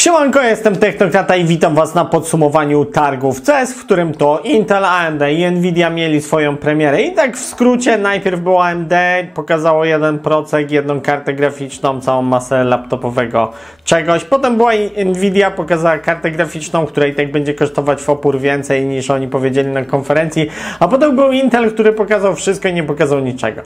Siemanko, jestem Technokrata i witam Was na podsumowaniu targów CES, w którym to Intel, AMD i Nvidia mieli swoją premierę. I tak w skrócie, najpierw było AMD, pokazało jeden procek, jedną kartę graficzną, całą masę laptopowego czegoś. Potem była Nvidia, pokazała kartę graficzną, która i tak będzie kosztować w opór więcej niż oni powiedzieli na konferencji. A potem był Intel, który pokazał wszystko i nie pokazał niczego.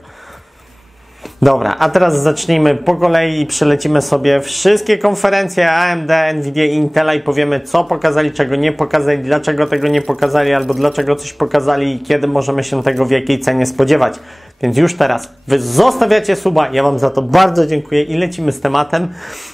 Dobra, a teraz zacznijmy po kolei i przelecimy sobie wszystkie konferencje AMD, Nvidia Intela i powiemy co pokazali, czego nie pokazali, dlaczego tego nie pokazali albo dlaczego coś pokazali i kiedy możemy się tego w jakiej cenie spodziewać. Więc już teraz Wy zostawiacie suba, ja Wam za to bardzo dziękuję i lecimy z tematem.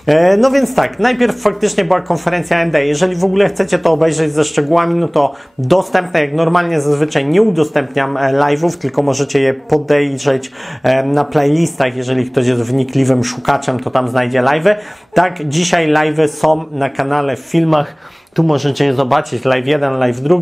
E, no więc tak, najpierw faktycznie była konferencja AMD. Jeżeli w ogóle chcecie to obejrzeć ze szczegółami, no to dostępne, jak normalnie zazwyczaj nie udostępniam e, live'ów, tylko możecie je podejrzeć e, na playlistach. Jeżeli ktoś jest wnikliwym szukaczem, to tam znajdzie live'y. Tak, dzisiaj live'y są na kanale w filmach. Tu możecie je zobaczyć, live 1, live 2.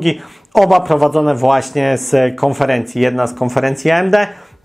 Oba prowadzone właśnie z konferencji. Jedna z konferencji AMD,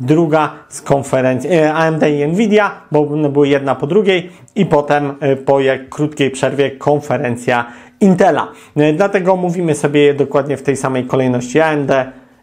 druga z konferencji e, AMD i Nvidia, bo one były jedna po drugiej i potem e, po jak krótkiej przerwie konferencja Intela. E, dlatego mówimy sobie je dokładnie w tej samej kolejności AMD,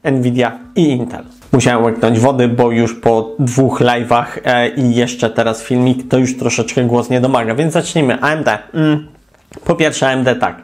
Nvidia i Intel. Musiałem łyknąć wody, bo już po dwóch live'ach i jeszcze teraz filmik, to już troszeczkę głos nie domaga, więc zacznijmy. AMD. Mm. Po pierwsze AMD tak.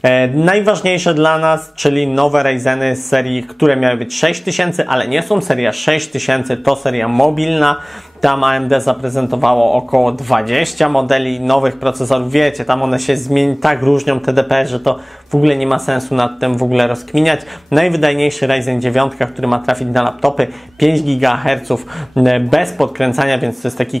E, najważniejsze dla nas, czyli nowe Ryzeny z serii, które miały być 6000, ale nie są seria 6000, to seria mobilna. Tam AMD zaprezentowało około 20 modeli nowych procesorów. Wiecie, tam one się zmieni, tak różnią TDP, że to w ogóle nie ma sensu nad tym w ogóle rozkminiać. Najwydajniejszy Ryzen 9, który ma trafić na laptopy 5 GHz e, bez podkręcania, więc to jest taki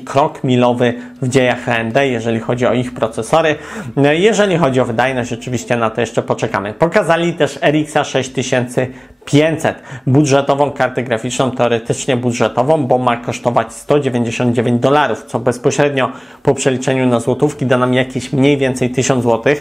krok milowy w dziejach AMD, jeżeli chodzi o ich procesory. E, jeżeli chodzi o wydajność, oczywiście na to jeszcze poczekamy. Pokazali też RX 6500, budżetową kartę graficzną, teoretycznie budżetową, bo ma kosztować 199 dolarów, co bezpośrednio po przeliczeniu na złotówki da nam jakieś mniej więcej 1000 zł.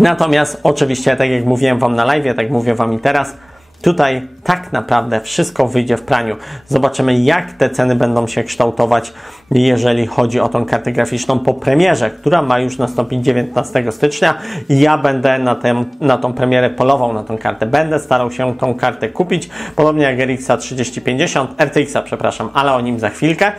Natomiast oczywiście, tak jak mówiłem Wam na live, tak mówię Wam i teraz, Tutaj tak naprawdę wszystko wyjdzie w praniu. Zobaczymy, jak te ceny będą się kształtować, jeżeli chodzi o tą kartę graficzną po premierze, która ma już nastąpić 19 stycznia. Ja będę na, tę, na tą premierę polował na tą kartę. Będę starał się tą kartę kupić, podobnie jak RX 3050, RTX, przepraszam, ale o nim za chwilkę.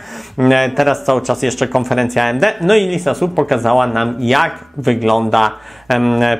E, teraz cały czas jeszcze konferencja AMD. No i lista słów pokazała nam, jak wygląda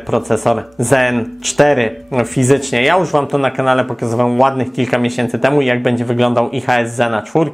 procesor Zen 4 fizycznie. Ja już Wam to na kanale pokazywałem ładnych kilka miesięcy temu, jak będzie wyglądał IHS Zena 4.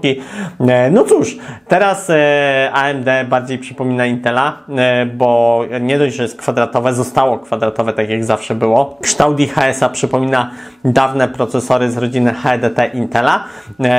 E, no cóż, teraz e, AMD bardziej przypomina Intela, e, bo nie dość, że jest kwadratowe, zostało kwadratowe, tak jak zawsze było. Kształt IHS-a przypomina dawne procesory z rodziny HDT Intela.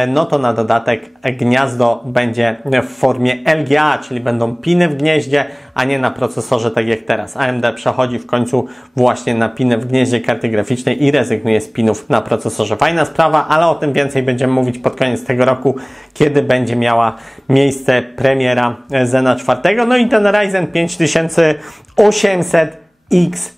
No to na dodatek gniazdo będzie w formie LGA, czyli będą piny w gnieździe, a nie na procesorze tak jak teraz. AMD przechodzi w końcu właśnie na piny w gnieździe karty graficznej i rezygnuje z pinów na procesorze. Fajna sprawa, ale o tym więcej będziemy mówić pod koniec tego roku, kiedy będzie miała miejsce premiera Zena 4. No i ten Ryzen 5800X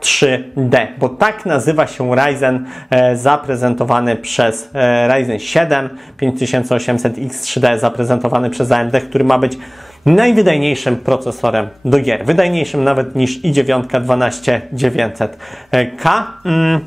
3D, bo tak nazywa się Ryzen e, zaprezentowany przez e, Ryzen 7 5800X3D zaprezentowany przez AMD, który ma być najwydajniejszym procesorem do gier. Wydajniejszym nawet niż i9 12900K. Mm.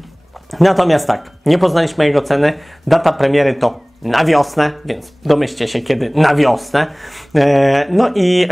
Natomiast tak, nie poznaliśmy jego ceny. Data premiery to na wiosnę, więc domyślcie się kiedy na wiosnę. E, no i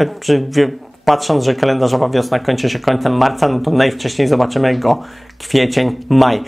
patrząc, że kalendarzowa wiosna kończy się końcem marca, no to najwcześniej zobaczymy go kwiecień, maj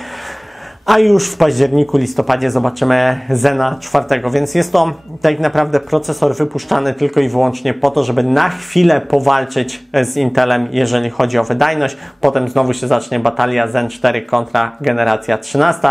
a już w październiku, listopadzie zobaczymy Zena 4, więc jest to tak naprawdę procesor wypuszczany tylko i wyłącznie po to, żeby na chwilę powalczyć z Intelem, jeżeli chodzi o wydajność. Potem znowu się zacznie batalia Zen 4 kontra generacja 13.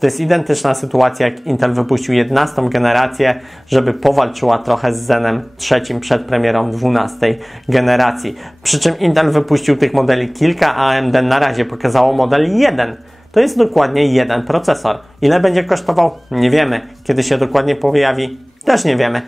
To jest identyczna sytuacja, jak Intel wypuścił 11 generację, żeby powalczyła trochę z Zenem trzecim przed premierą 12 generacji. Przy czym Intel wypuścił tych modeli kilka, a AMD na razie pokazało model 1 to jest dokładnie jeden procesor. Ile będzie kosztował? Nie wiemy. Kiedy się dokładnie pojawi? Też nie wiemy.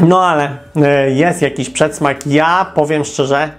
No ale e, jest jakiś przedsmak. Ja powiem szczerze,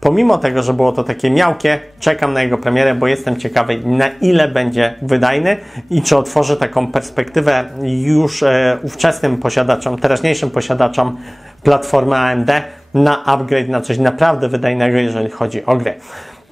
pomimo tego, że było to takie miałkie, czekam na jego premierę, bo jestem ciekawy, na ile będzie wydajny i czy otworzy taką perspektywę już e, ówczesnym posiadaczom, teraźniejszym posiadaczom platformy AMD, na upgrade, na coś naprawdę wydajnego, jeżeli chodzi o gry.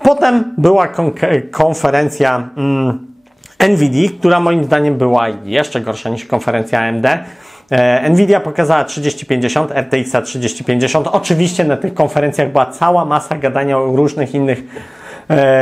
Potem była konferencja mm, NVIDIA, która moim zdaniem była jeszcze gorsza niż konferencja AMD. E, Nvidia pokazała 3050, RTX 3050. Oczywiście na tych konferencjach była cała masa gadania o różnych innych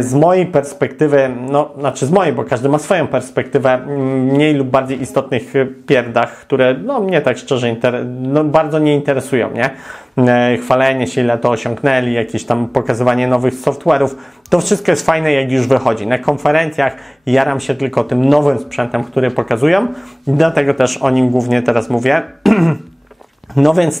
z mojej perspektywy, no znaczy z mojej, bo każdy ma swoją perspektywę, mniej lub bardziej istotnych pierdach, które no mnie tak szczerze no, bardzo nie interesują, nie? E, chwalenie się, ile to osiągnęli, jakieś tam pokazywanie nowych software'ów. To wszystko jest fajne, jak już wychodzi. Na konferencjach jaram się tylko tym nowym sprzętem, który pokazują dlatego też o nim głównie teraz mówię. no więc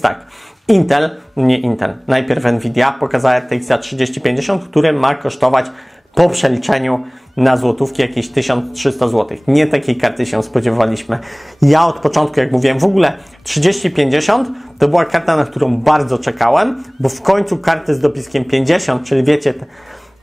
tak, Intel, nie Intel, najpierw Nvidia pokazała RTX 3050, który ma kosztować po przeliczeniu na złotówki jakieś 1300 zł. Nie takiej karty się spodziewaliśmy. Ja od początku, jak mówiłem, w ogóle 3050 to była karta, na którą bardzo czekałem, bo w końcu karty z dopiskiem 50, czyli wiecie, te,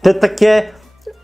te takie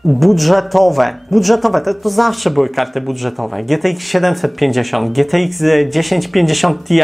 budżetowe, budżetowe, to, to zawsze były karty budżetowe. GTX 750, GTX 1050 Ti,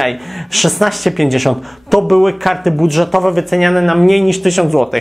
1650 to były karty budżetowe wyceniane na mniej niż 1000 zł.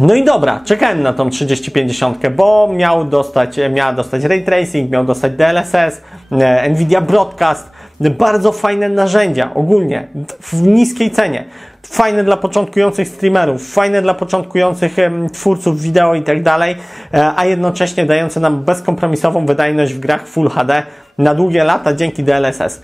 No i dobra, czekałem na tą 3050, bo miał dostać, miała dostać Ray Tracing, miał dostać DLSS, e, Nvidia Broadcast, bardzo fajne narzędzia ogólnie, w niskiej cenie. Fajne dla początkujących streamerów, fajne dla początkujących twórców wideo i tak dalej, e, a jednocześnie dające nam bezkompromisową wydajność w grach Full HD na długie lata dzięki DLSS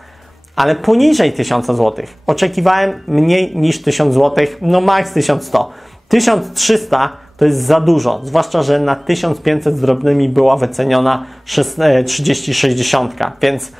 ale poniżej 1000 zł. Oczekiwałem mniej niż 1000 zł, no max 1100. 1300 to jest za dużo, zwłaszcza, że na 1500 z drobnymi była wyceniona 3060, e, więc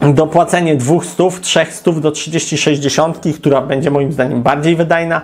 dopłacenie 200, 300 do 3060, która będzie moim zdaniem bardziej wydajna,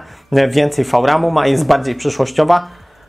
więcej VRAMu ma, jest bardziej przyszłościowa,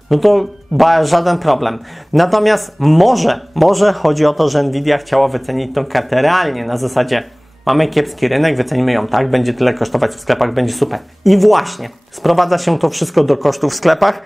no to żaden problem. Natomiast może, może chodzi o to, że Nvidia chciała wycenić tą kartę realnie, na zasadzie Mamy kiepski rynek, wycenimy ją tak, będzie tyle kosztować w sklepach, będzie super. I właśnie, sprowadza się to wszystko do kosztów w sklepach.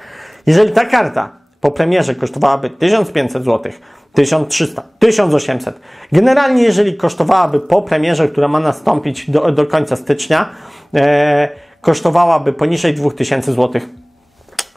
Jeżeli ta karta po premierze kosztowałaby 1500 zł, 1300, 1800, generalnie jeżeli kosztowałaby po premierze, która ma nastąpić do, do końca stycznia, e, kosztowałaby poniżej 2000 zł,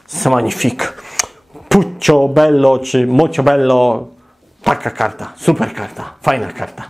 c'est magnifique. Puccio bello czy mocio bello, taka karta, super karta, fajna karta.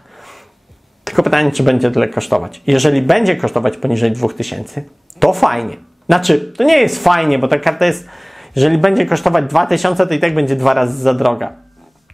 Tylko pytanie, czy będzie tyle kosztować. Jeżeli będzie kosztować poniżej 2000, to fajnie. Znaczy, to nie jest fajnie, bo ta karta jest, jeżeli będzie kosztować 2000, to i tak będzie dwa razy za droga.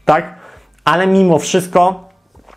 Tak? Ale mimo wszystko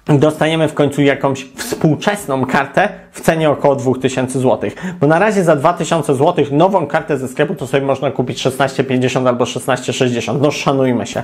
dostaniemy w końcu jakąś współczesną kartę w cenie około 2000 zł. Bo na razie za 2000 zł nową kartę ze sklepu to sobie można kupić 1650 albo 1660. No szanujmy się.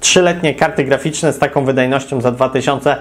Trzyletnie karty graficzne z taką wydajnością za 2000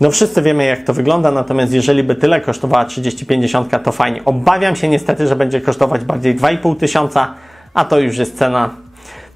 no wszyscy wiemy jak to wygląda, natomiast jeżeli by tyle kosztowała 3050, to fajnie. Obawiam się niestety, że będzie kosztować bardziej 2,5 tysiąca, a to już jest cena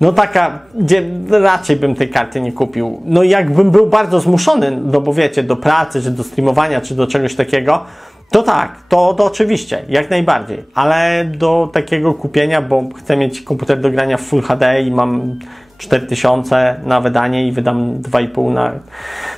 no taka, gdzie raczej bym tej karty nie kupił. No jakbym był bardzo zmuszony, no bo wiecie, do pracy, czy do streamowania, czy do czegoś takiego, to tak, to, to oczywiście, jak najbardziej. Ale do takiego kupienia, bo chcę mieć komputer do grania w Full HD i mam 4000 na wydanie i wydam 2,5 na.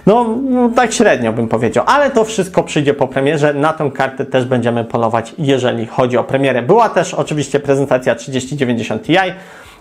No, no, tak średnio bym powiedział, ale to wszystko przyjdzie po premierze. Na tą kartę też będziemy polować, jeżeli chodzi o premierę. Była też oczywiście prezentacja 3090 Ti,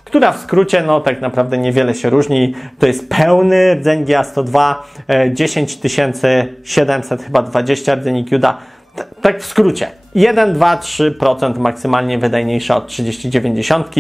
która w skrócie, no tak naprawdę niewiele się różni. To jest pełny rdzeń GA102, 10700, chyba 20 rdzeni CUDA. Tak w skrócie. 1, 2, 3% maksymalnie wydajniejsza od 3090.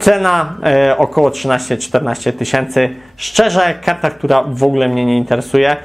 Cena e, około 13-14 tysięcy. Szczerze, karta, która w ogóle mnie nie interesuje.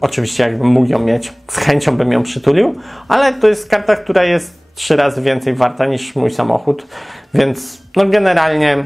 Oczywiście, jakbym mógł ją mieć, z chęcią bym ją przytulił, ale to jest karta, która jest trzy razy więcej warta niż mój samochód, więc no generalnie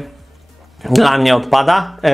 dla mnie odpada e,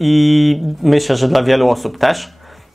i myślę, że dla wielu osób też,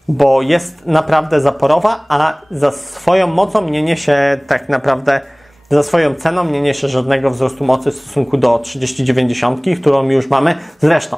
bo jest naprawdę zaporowa, a za swoją mocą nie niesie tak naprawdę za swoją ceną nie niesie żadnego wzrostu mocy w stosunku do 3090, którą już mamy. Zresztą,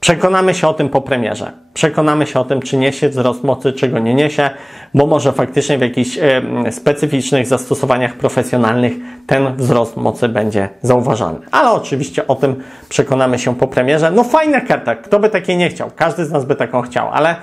przekonamy się o tym po premierze. Przekonamy się o tym, czy niesie wzrost mocy, czy go nie niesie, bo może faktycznie w jakichś e, specyficznych zastosowaniach profesjonalnych ten wzrost mocy będzie zauważalny. Ale oczywiście o tym przekonamy się po premierze. No fajna karta, kto by takiej nie chciał? Każdy z nas by taką chciał, ale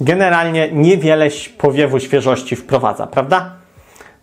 generalnie niewiele powiewu świeżości wprowadza, prawda?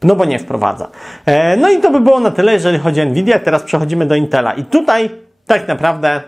No bo nie wprowadza. E, no i to by było na tyle, jeżeli chodzi o Nvidia. Teraz przechodzimy do Intela. I tutaj tak naprawdę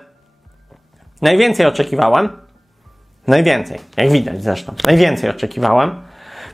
najwięcej oczekiwałem. Najwięcej, jak widać zresztą, najwięcej oczekiwałem,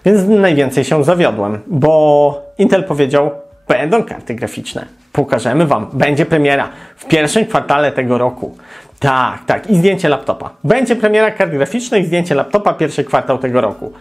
więc najwięcej się zawiodłem, bo Intel powiedział, będą karty graficzne. Pokażemy Wam, będzie premiera w pierwszym kwartale tego roku. Tak, tak, i zdjęcie laptopa. Będzie premiera kart graficznych, zdjęcie laptopa, pierwszy kwartał tego roku.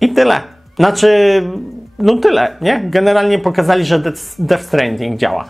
I tyle. Znaczy, no tyle, nie? Generalnie pokazali, że Death Stranding działa.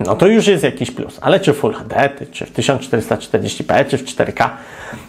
No to już jest jakiś plus. Ale czy Full HD, czy w 1440p, czy w 4K?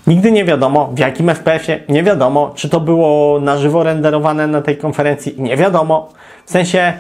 Nigdy nie wiadomo, w jakim FPS-ie, nie wiadomo, czy to było na żywo renderowane na tej konferencji, nie wiadomo. W sensie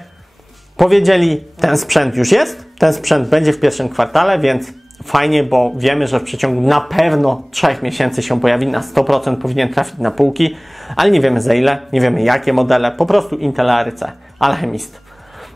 powiedzieli, ten sprzęt już jest, ten sprzęt będzie w pierwszym kwartale, więc fajnie, bo wiemy, że w przeciągu na pewno 3 miesięcy się pojawi, na 100% powinien trafić na półki, ale nie wiemy za ile, nie wiemy jakie modele, po prostu Intel ARC, Alchemist.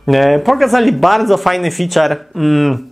E, pokazali bardzo fajny feature, mm,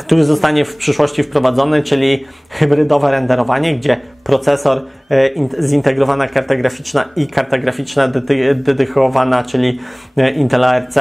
który zostanie w przyszłości wprowadzony, czyli hybrydowe renderowanie, gdzie procesor, e, zintegrowana karta graficzna i karta graficzna dedykowana, czyli e, Intel ARC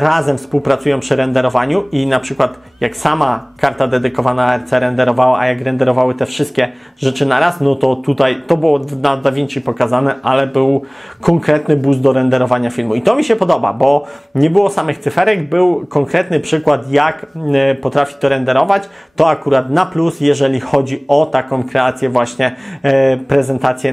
razem współpracują przy renderowaniu i na przykład jak sama karta dedykowana ARC renderowała, a jak renderowały te wszystkie rzeczy naraz, no to tutaj to było na DaVinci pokazane, ale był konkretny boost do renderowania filmu. I to mi się podoba, bo nie było samych cyferek, był konkretny przykład, jak e, potrafi to renderować. To akurat na plus, jeżeli chodzi o taką kreację właśnie e, prezentację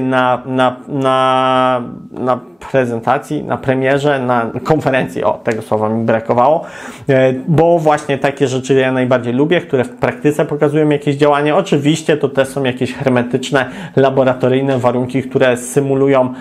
na, na, na, na prezentacji, na premierze, na konferencji, o tego słowa mi brakowało, e, bo właśnie takie rzeczy ja najbardziej lubię, które w praktyce pokazują jakieś działanie. Oczywiście to też są jakieś hermetyczne, laboratoryjne warunki, które symulują,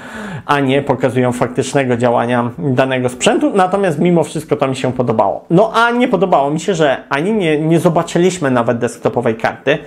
a nie pokazują faktycznego działania danego sprzętu, natomiast mimo wszystko to mi się podobało. No a nie podobało mi się, że ani nie, nie zobaczyliśmy nawet desktopowej karty,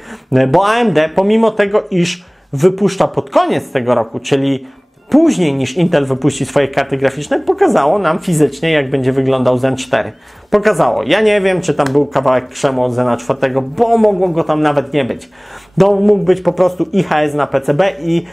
bo AMD pomimo tego, iż wypuszcza pod koniec tego roku, czyli później niż Intel wypuści swoje karty graficzne, pokazało nam fizycznie, jak będzie wyglądał Zen 4. Pokazało. Ja nie wiem, czy tam był kawałek krzemu od Zena 4, bo mogło go tam nawet nie być. To mógł być po prostu IHS na PCB i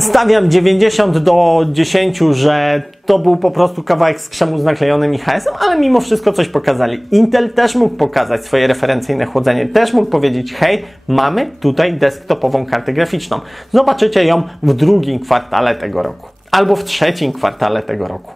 Stawiam 90 do 10, że to był po prostu kawałek z krzemu z naklejonym IHS-em, ale mimo wszystko coś pokazali. Intel też mógł pokazać swoje referencyjne chłodzenie, też mógł powiedzieć, hej, mamy tutaj desktopową kartę graficzną. Zobaczycie ją w drugim kwartale tego roku albo w trzecim kwartale tego roku.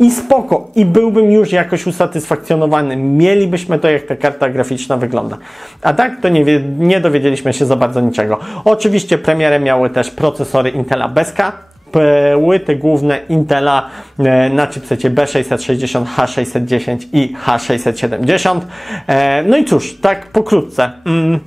I spoko, i byłbym już jakoś usatysfakcjonowany. Mielibyśmy to, jak ta karta graficzna wygląda. A tak to nie, nie dowiedzieliśmy się za bardzo niczego. Oczywiście premierę miały też procesory Intela Beska, płyty główne Intela e, na chipsecie B660, H610 i H670. E, no i cóż, tak pokrótce. Mm,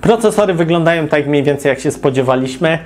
procesory wyglądają tak mniej więcej jak się spodziewaliśmy.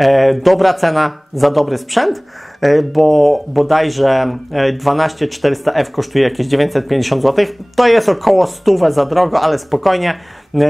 E, dobra cena za dobry sprzęt, e, bo bodajże 12400F e, kosztuje jakieś 950 zł. To jest około 100 za drogo, ale spokojnie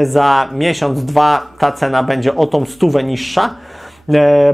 za miesiąc, dwa ta cena będzie o tą stówę niższa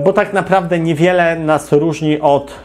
bo tak naprawdę niewiele nas różni od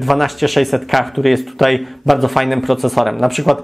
12600K, który jest tutaj bardzo fajnym procesorem. Na przykład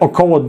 około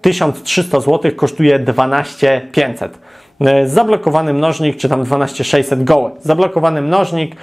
1300 zł kosztuje 12500. E, zablokowany mnożnik, czy tam 12600 gołe. Zablokowany mnożnik,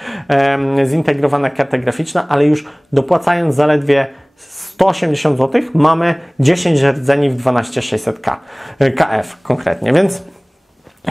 zintegrowana karta graficzna, ale już dopłacając zaledwie 180 zł mamy 10 rdzeni w 12600K, e, KF konkretnie, więc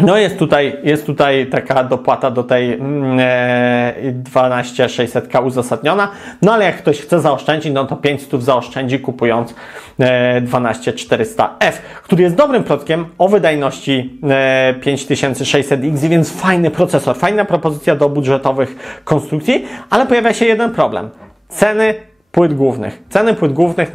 no jest tutaj, jest tutaj taka dopłata do tej mm, e, 12600K uzasadniona, no ale jak ktoś chce zaoszczędzić, no to 500 zaoszczędzi kupując e, 12400F, który jest dobrym prockiem o wydajności e, 5600X, więc fajny procesor, fajna propozycja do budżetowych konstrukcji, ale pojawia się jeden problem. Ceny płyt głównych. Ceny płyt głównych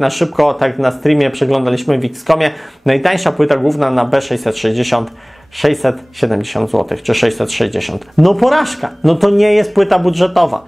na szybko, tak na streamie przeglądaliśmy w Xcomie. Najtańsza płyta główna na B660 670 zł czy 660. No porażka. No to nie jest płyta budżetowa.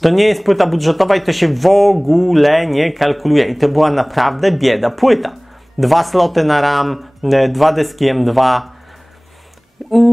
To nie jest płyta budżetowa i to się w ogóle nie kalkuluje. I to była naprawdę bieda płyta. Dwa sloty na RAM, e, dwa dyski M2.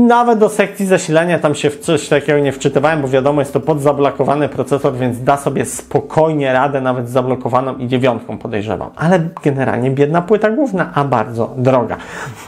Nawet do sekcji zasilania tam się w coś takiego nie wczytywałem, bo wiadomo, jest to podzablokowany procesor, więc da sobie spokojnie radę nawet z zablokowaną i dziewiątką podejrzewam. Ale generalnie biedna płyta główna, a bardzo droga.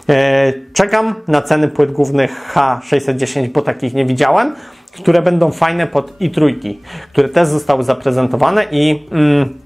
E, czekam na ceny płyt głównych H610, bo takich nie widziałem, które będą fajne pod i trójki, które też zostały zaprezentowane i... Mm,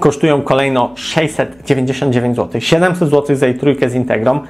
kosztują kolejno 699 zł, 700 zł za jej trójkę z Integrą,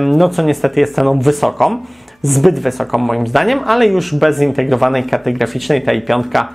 no co niestety jest ceną wysoką, zbyt wysoką moim zdaniem, ale już bez zintegrowanej karty graficznej ta i piątka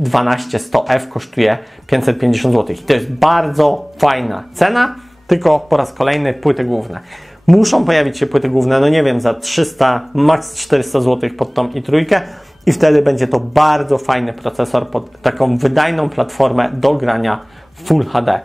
12100F kosztuje 550 zł. I to jest bardzo fajna cena, tylko po raz kolejny płyty główne. Muszą pojawić się płyty główne, no nie wiem, za 300, max 400 zł pod tą i trójkę, i wtedy będzie to bardzo fajny procesor pod taką wydajną platformę do grania Full HD.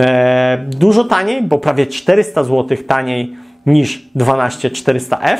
E, dużo taniej, bo prawie 400 zł taniej niż 12400F.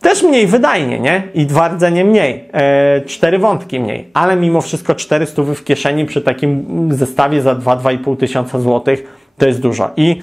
Też mniej wydajnie, nie? I dwa rdzenie mniej, e, cztery wątki mniej, ale mimo wszystko 400 w kieszeni przy takim zestawie za 2-2,5 tysiąca złotych to jest dużo. I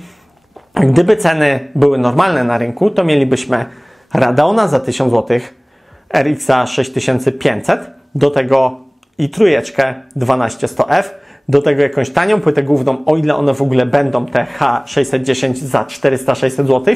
gdyby ceny były normalne na rynku, to mielibyśmy Radeona za 1000 złotych, RXA 6500, do tego i trójeczkę 12100F, do tego jakąś tanią płytę główną, o ile one w ogóle będą, te H610 za 400-600 zł.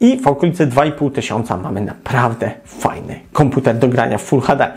I w okolicy 2,5 tysiąca mamy naprawdę fajny komputer do grania w Full HD.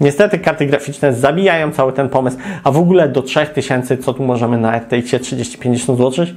Niestety karty graficzne zabijają cały ten pomysł, a w ogóle do 3000, co tu możemy na RTX 3050 złożyć,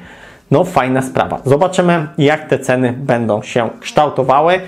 no fajna sprawa. Zobaczymy, jak te ceny będą się kształtowały.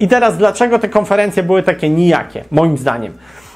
I teraz, dlaczego te konferencje były takie nijakie, moim zdaniem?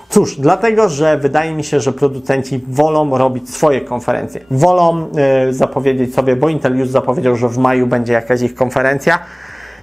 Cóż, dlatego, że wydaje mi się, że producenci wolą robić swoje konferencje. Wolą y, zapowiedzieć sobie, bo Intel już zapowiedział, że w maju będzie jakaś ich konferencja.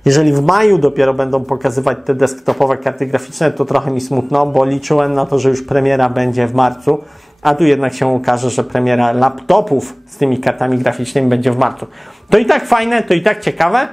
Jeżeli w maju dopiero będą pokazywać te desktopowe karty graficzne, to trochę mi smutno, bo liczyłem na to, że już premiera będzie w marcu a tu jednak się okaże, że premiera laptopów z tymi kartami graficznymi będzie w marcu. To i tak fajne, to i tak ciekawe,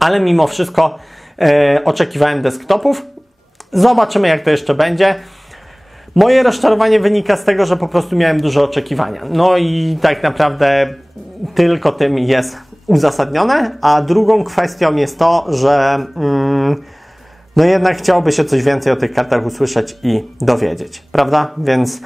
ale mimo wszystko e, oczekiwałem desktopów. Zobaczymy, jak to jeszcze będzie. Moje rozczarowanie wynika z tego, że po prostu miałem duże oczekiwania. No i tak naprawdę tylko tym jest uzasadnione. A drugą kwestią jest to, że. Mm, no jednak chciałoby się coś więcej o tych kartach usłyszeć i dowiedzieć, prawda? Więc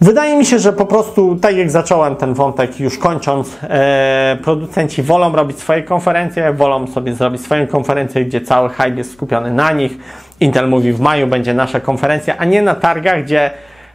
wydaje mi się, że po prostu, tak jak zacząłem ten wątek, już kończąc, e, producenci wolą robić swoje konferencje, wolą sobie zrobić swoją konferencję, gdzie cały hype jest skupiony na nich. Intel mówi, w maju będzie nasza konferencja, a nie na targach, gdzie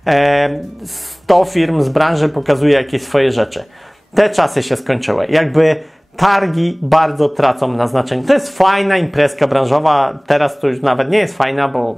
e, 100 firm z branży pokazuje jakieś swoje rzeczy. Te czasy się skończyły. Jakby targi bardzo tracą na znaczeniu. To jest fajna imprezka branżowa, teraz to już nawet nie jest fajna, bo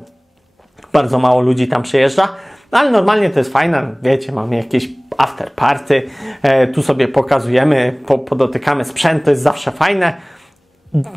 bardzo mało ludzi tam przyjeżdża, no ale normalnie to jest fajna, wiecie, mamy jakieś after party, e, tu sobie pokazujemy, po, podotykamy sprzęt, to jest zawsze fajne.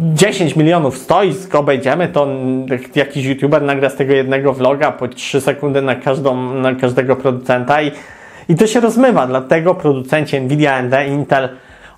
10 milionów stoi, obejdziemy, to jakiś youtuber nagra z tego jednego vloga po 3 sekundy na, każdą, na każdego producenta i, i to się rozmywa, dlatego producenci Nvidia, AMD, Intel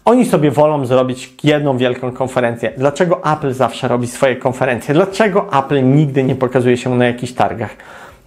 oni sobie wolą zrobić jedną wielką konferencję. Dlaczego Apple zawsze robi swoje konferencje? Dlaczego Apple nigdy nie pokazuje się na jakichś targach?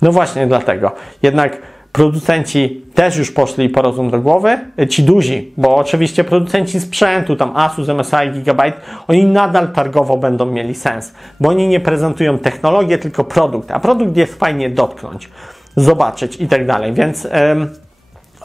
No właśnie dlatego. Jednak producenci też już poszli po rozum do głowy, ci duzi, bo oczywiście producenci sprzętu, tam Asus, MSI, Gigabyte, oni nadal targowo będą mieli sens, bo oni nie prezentują technologię, tylko produkt, a produkt jest fajnie dotknąć, zobaczyć i tak dalej, więc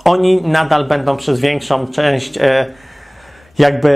oni nadal będą przez większą część e, jakby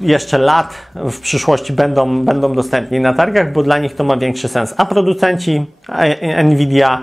jeszcze lat w przyszłości będą, będą dostępni na targach, bo dla nich to ma większy sens. A producenci Nvidia,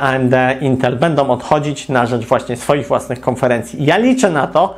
AMD, Intel będą odchodzić na rzecz właśnie swoich własnych konferencji. Ja liczę na to,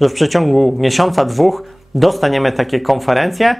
że w przeciągu miesiąca, dwóch dostaniemy takie konferencje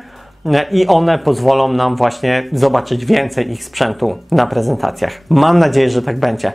i one pozwolą nam właśnie zobaczyć więcej ich sprzętu na prezentacjach. Mam nadzieję, że tak będzie.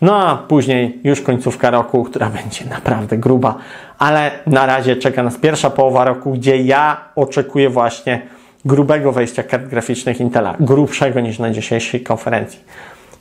No a później już końcówka roku, która będzie naprawdę gruba, ale na razie czeka nas pierwsza połowa roku, gdzie ja oczekuję właśnie grubego wejścia kart graficznych Intela, grubszego niż na dzisiejszej konferencji.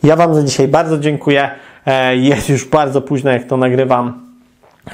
Ja Wam za dzisiaj bardzo dziękuję. E, jest już bardzo późno, jak to nagrywam.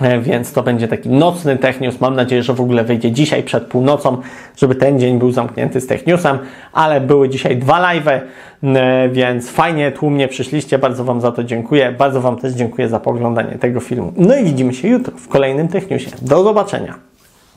E, więc to będzie taki nocny Technius. Mam nadzieję, że w ogóle wyjdzie dzisiaj przed północą, żeby ten dzień był zamknięty z Techniusem, ale były dzisiaj dwa live'y, e, więc fajnie, tłumnie przyszliście. Bardzo Wam za to dziękuję. Bardzo Wam też dziękuję za poglądanie tego filmu. No i widzimy się jutro w kolejnym Techniusie. Do zobaczenia.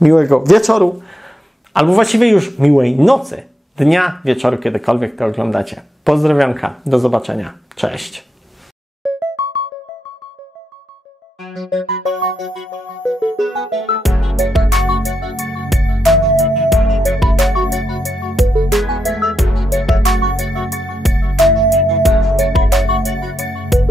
Miłego wieczoru albo właściwie już miłej nocy, dnia, wieczoru, kiedykolwiek to oglądacie. Pozdrowionka, do zobaczenia, cześć.